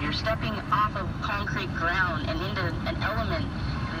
You're stepping off of concrete ground and into an element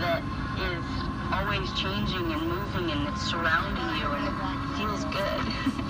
that is always changing and moving and it's surrounding you and it feels good.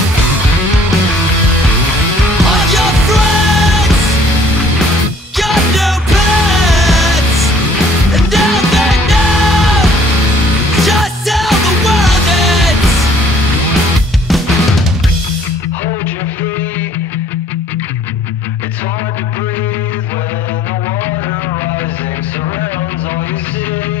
hard